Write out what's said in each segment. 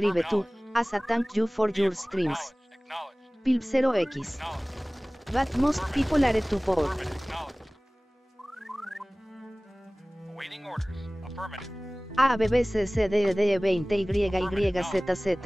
Subscribe to, as a thank you for your streams. Pilp 0x. But most people are too poor. A B B C C D E D 20 Y Y Z Z.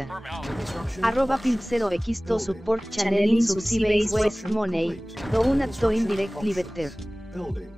Arroba Pilp 0x to support channel in subsidies waste money. Donut to indirectly better. Building.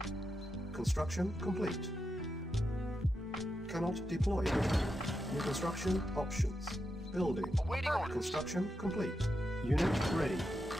Construction complete. Cannot deploy. New construction options. Building. Awaiting orders. Construction complete. Unit ready.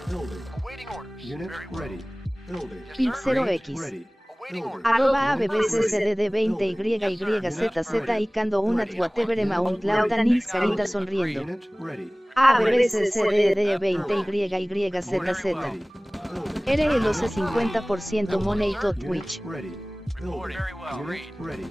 Building. Awaiting orders. Unit Very well. ready. Building. Yes, Pilp sir. 0x. Ready. Arroba ABBCCDD20YYZZ y cando una whatever amount lauta Nils carita sonriendo. Unit ready. ABBCCDD20YYZZ. Building. RLOC 50% money to Twitch. Reporting. Very well. Read. ready.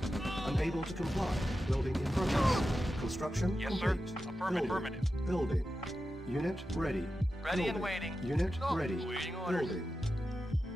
Unable to comply. Building in progress. Construction Yes, sir. complete. Affirmative. Building. Building. Unit ready. Ready and Building. waiting. Unit Oh, ready. Awaiting orders. Building.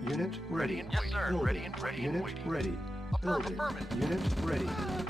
Unit ready. Yes, sir. Building. Ready and ready and Unit waiting. ready. Affirm- Building. affirmative. Unit ready.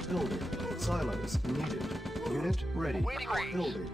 Building. Silos needed. Unit ready. Awaiting orders. Building.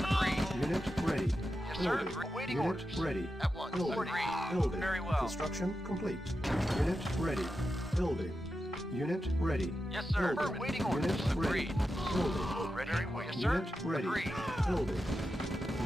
Agreed. Unit ready. Yes, sir. Building. Awaiting Unit orders. ready. At once. Building. Agreed. Building. Very well. Construction complete. Unit ready. Building. Unit ready. Yes, sir. Building. Awaiting orders. Unit ready. Agreed. Building. Ready. Yes, sir. Unit ready. Agreed. Building.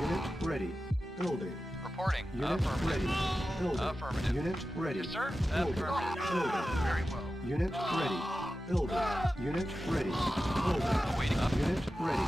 Unit ready. Building. Reporting. Unit ready. Building. Affirmative. Unit ready. Yes, sir. Building. Affirmative. Building. Very well. Unit ready. Building. Unit ready. Building. Awaiting. Up. Unit ready.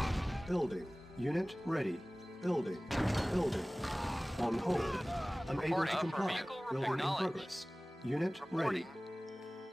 Building. Unit ready. Building. Building. On hold. Unable Reporting. to comply. Vehicle Building in progress. Unit ready. Reporting.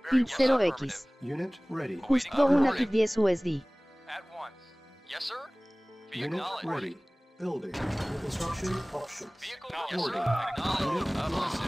Very Pilp yes, 0x. Unit ready. Justo una tip 10 USD. At once. Yes, sir. Be Unit ready. Building. Construction options. Vehicle. Now, Yes, sir. Unit lost.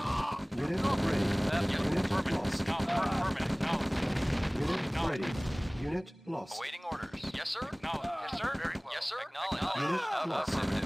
Unit ready. Unit lost. No, affirmative. Acknowledged. Unit ready. Unit lost. Awaiting orders. Yes, sir. Acknowledged. Yes, sir. Very well. Yes, sir. Unit lost. Unit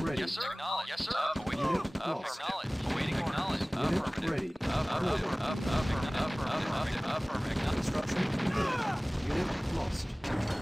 ready. Yes, sir. Acknowledged. Yes, sir. Awaiting. Unit lost. Acknowledged. Awaiting acknowledged. Unit Affirmative. ready. Affirmative. Affirmative. Affirmative. Affirmative. Construction complete. Unit lost.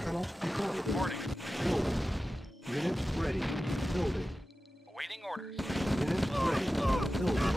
Cannot be deploy. Reporting. Building. Unit ready. Building. Awaiting orders. Unit ready. Building.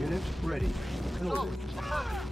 Unit ready. Building. affirmative.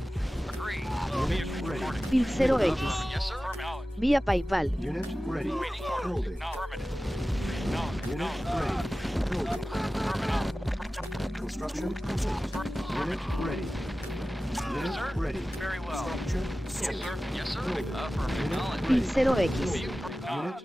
Agreed. Unit ready. reporting. Pilp 0x. vía PayPal. Pin 0x.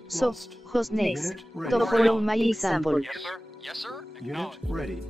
Soft, Hostnext, Top Follow My Example. Unit ready.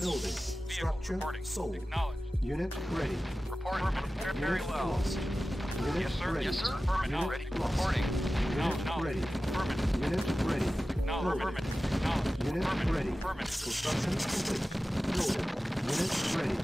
Building. Structure sold. Acknowledge. Unit ready. Reporting. Very Unit well. lost. Unit Yes, sir. ready. Yes, sir. Affirmative. Unit Ready. lost. Reporting. Unit Acknowledged. ready. Affirmative. Unit ready. No, Building. affirmative. Unit Affirmative. ready. Affirmative. Construction complete. Building. Unit ready.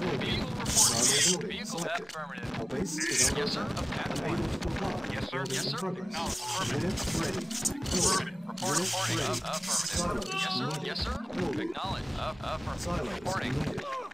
Building. Vehicle reporting. Vehicle selected. affirmative. Our base is Yes, sir. Unable to comply. Yes, sir. Yes, sir. No, affirmative. Unit ready. Affirmative. Report, reporting. Up, affirmative. Yes, sir. Yes, sir. Acknowledge. Up, affirmative. Reporting.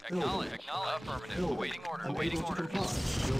Acknowledge. Acknowledge. Affirmative. Awaiting order. Awaiting progress.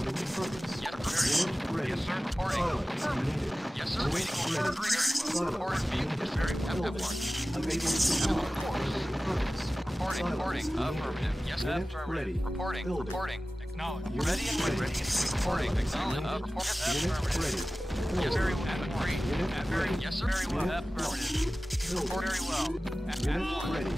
Yes, ready. Yes, sir. Reporting. Affirmative. Yes, sir. Ready. order. Very well. Silos Report. Vehicle. needed. Very well. At Building. once. Unable to comply. Building in progress. Reporting. Silos Reporting. Affirmative. Yes, affirmative. Reporting. Reporting. Acknowledge. Ready and ready. ready. Reporting. Acknowledge. needed. Report. Unit Affirmative. ready. Yes, very well. Agreed. Unit At very. Yes, sir. Very well. Unit Affirmative. Report very well. At, at Unit ready.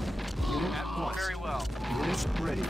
Unit At lost. very well. Unit ready.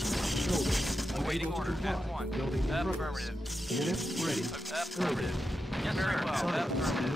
Building. Awaiting order. At one. Building. Affirmative. Unit ready. Affirmative. Yes, very well. Affirmative.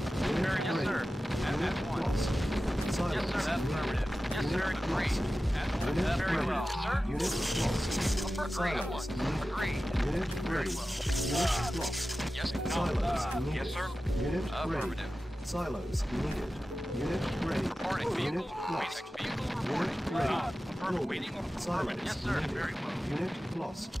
Very, yes, sir. At, at one. Yes, sir. Affirmative. Yes, Unit sir. Agreed. lost. At, Unit very well. Sir. Unit lost. Agreed. At Silos one. needed. Agreed. Unit ready. Unit lost. Yes, Silos needed. Yes, sir. Unit ready. Silos needed. Unit ready. Reporting. Unit lost. Vehicle Unit ready. Uh, affirmative. Waiting. Building. Yes, sir. needed. Very well. Unit lost.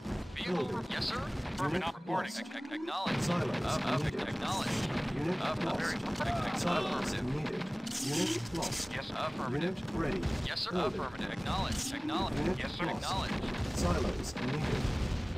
Vehicle. Building. Yes, sir. Affirmative. Unit Reporting. lost. Ac- ac- Acknowledge. Silos needed. acknowledge. Unit Up, up, very. lost. Silos needed. Unit lost. Yes, affirmative. Unit ready. Yes, sir. Building. Affirmative. Acknowledge. Acknowledge. Unit Yes, sir. lost. Acknowledge. Silos needed.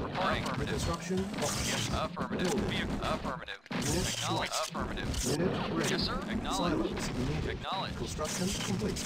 Reporting. Affirmative. The construction option. Affirmative. Building. Vehicle. Affirmative. Unit Acknowledge. lost. Affirmative. Unit ready. Yes, sir. Acknowledge. Silos needed. Acknowledge. Construction complete.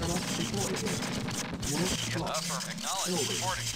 Cannot deploy here. Unit Yes, lost. affirm. Acknowledge. Building. Reporting.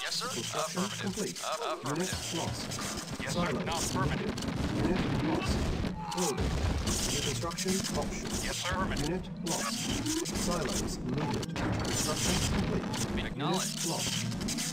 Yes, sir. Construction Affirmative. complete. Uh, affirmative. Unit lost. Yes, sir. Silos No, affirmative. Unit lost. Building. Construction option. Yes, sir. Unit lost. Silos needed. Construction complete. Acknowledge. Unit lost.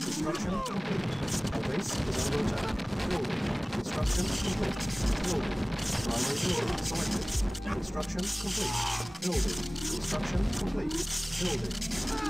Construction complete. Our base is under attack. Building. Construction complete. Building. Primary building selected. Construction complete. Building. Construction complete. Building.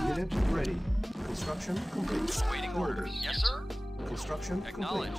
Unit ready. Construction complete. Waiting orders. Yes, sir. Construction complete.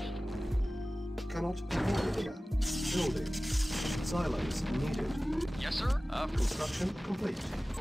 Cannot deploy here. Building. Silos needed. Yes, sir. Uh, Affirmative. Construction complete.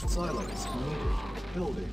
Silos needed. Building.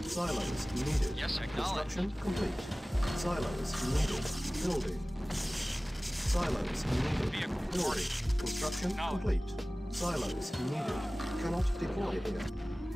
Silos needed. Yes. Construction complete. Silos needed. Building. Silos needed. Vehicle Building. Construction complete. Silos needed. Cannot deploy here.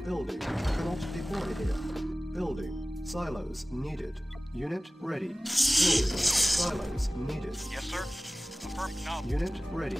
Building. Cannot deploy here. Building. Silos needed. Unit ready. Building. Silos needed. Yes, sir. Unit ready.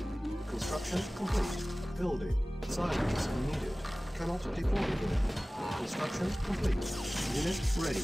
Construction complete. Building. Silos needed. Cannot deploy here. Construction complete. Unit ready.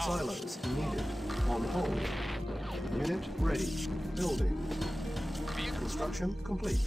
Silos needed. On hold. Unit ready. Building. Construction complete.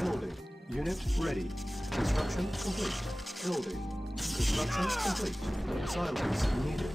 Building. Unit ready. Construction complete. Building. Construction complete. Silos needed.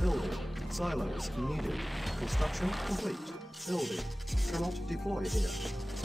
Building. Silos needed. Construction complete. Building. Cannot deploy here.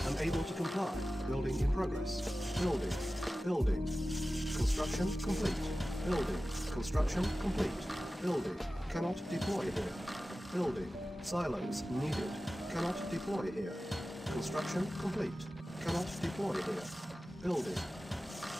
Unable to comply. Building in progress. Building. Building. Construction complete. Building. Construction complete. Building. Cannot deploy here. Building. Silos needed. Cannot deploy here. Construction complete. Cannot deploy here. Building.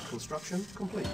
Construction complete.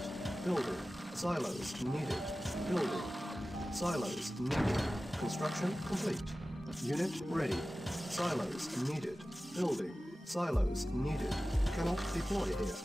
Building. Silos needed. Building. Silos needed. Construction complete. Unit ready. Silos needed. Building. Silos needed. Cannot deploy here.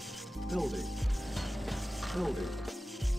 Building. Building.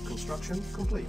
Construction complete.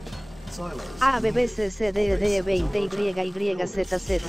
Silos. A, B, B. C, C, D, D, E, 20, Y, Y, Z, Z.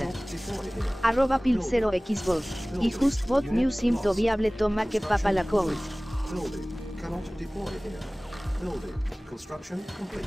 Arroba pil 0 xbot. Y just bot new sim to viable toma que papa la count. Building. Cannot deploy here. Building. Construction complete.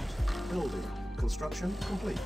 Building. Construction complete.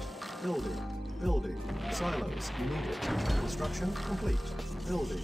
Building. Building. Silos needed. Construction complete. Building.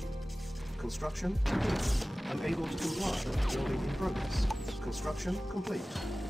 Construction complete. Unable to comply. Building in progress. Construction complete.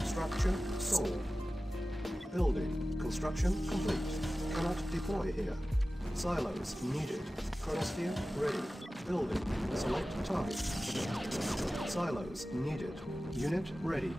Structure sold. Building. Construction complete. Cannot deploy here. Silos needed. Chronosphere ready. Building. Select target. Silos needed. Unit ready.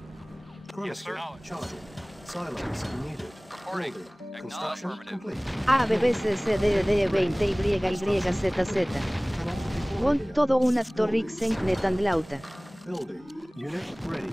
Yes, sir. Chronosphere charging. Silos needed. Reporting. Building. Acknowledge Construction affirmative. complete. A, B, B, C, C, D, E, D, E, 20, Y, Y, Z, Z. Cannot deploy Want here. todo un actor Building. Rixen Netan Lauta. Building. Unit ready.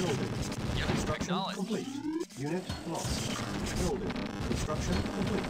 Building. Yes, Construction acknowledge. complete. Unit lost. Building. Construction complete.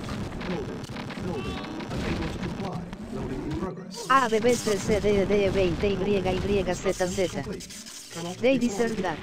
Building. Building. Unable to comply. Building in progress. A, B, B, C, C, D, E, D, E, 20, Y, Y, Z, Z. Complete. Cannot They deploy deserve here. that.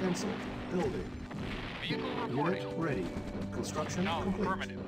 Cancel. Building. Vehicle Unit reporting. ready. Construction No. complete. Affirmative.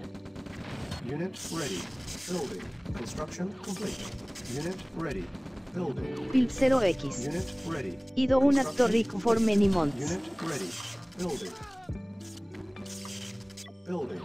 Unit ready. Building. Construction complete. Unit ready. Building. Pil 0x. Unit ready. Ido un actor Construction Rick for many months. Unit ready. Building. Building.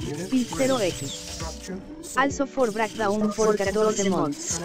Unit Pil ready. 0x. Structure sold. Also for breakdown for 14 months.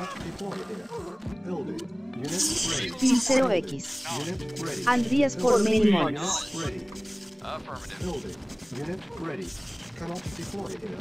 Building. Unit ready. Pil 0x. Unit ready. Andreas for many months. Unit ready. Affirmative. Building. Unit ready. Cannot deploy here.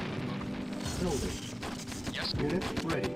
Building. Yes. Unit ready.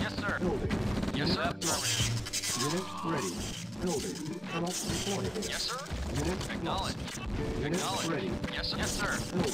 Yes, sir. Building. Yes, sir. Affirmative. Unit ready. Building. Cannot deploy here. Yes, sir. Unit Acknowledge. Unit Acknowledge. ready. Yes, sir. Yes, sir. Building.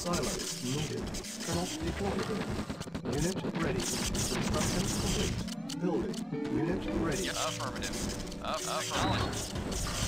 Silos needed. Cannot deploy here. Unit ready. Construction complete. Building. Unit ready. Yeah, affirmative. Up, acknowledge.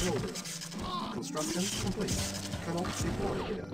Building. Construction complete. Cannot deploy here.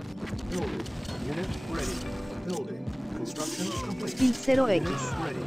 Building. Unit ready. Building. Construction complete. Pil 0x. Unit ready.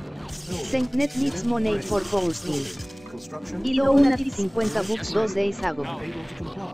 Building. Senknet needs money for posting. Building. Construction Y lo una 50 bucks dos days ago.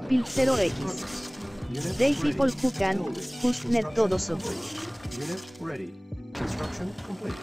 Pil 0x. Unit They people who can, just net todo so. Construction complete. Unit ready. Construction complete.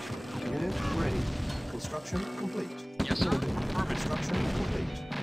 Unit ready. Construction complete. Yes, sir. Construction complete.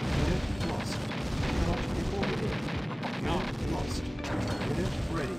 Unit lost. Unit ready.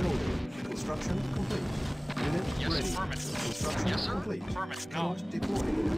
Building. Construction complete. Unit Yes, ready. affirmative. Construction Yes, sir. complete. Affirmative. Cannot deploy here.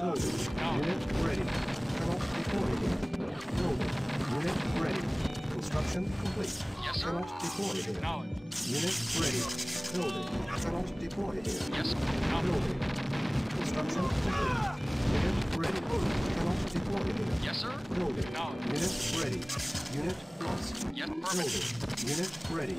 Building. Unit ready. Cannot deploy. Building. Unit ready. Construction complete. Yes, sir. Cannot deploy here. Unit ready. Building. Cannot deploy here. Yes. Building. Construction complete. Unit ready. Cannot deploy here. Yes, sir. Building. Acknowledged. Unit ready. Unit lost. Yes, Building. affirmative. Unit ready.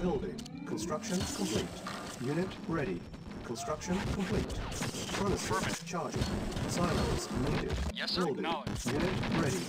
Building. Construction complete. Unit ready. Construction complete. Furnaces Affirmative. charging. Silos needed. Yes, sir. Building. Acknowledged. Unit ready.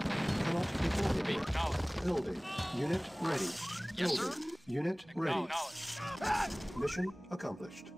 Cannot deploy acknowledged. Building. Unit ready. Yes, sir. Unit ready. Acknowledged. Mission accomplished.